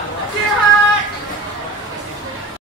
Yeah.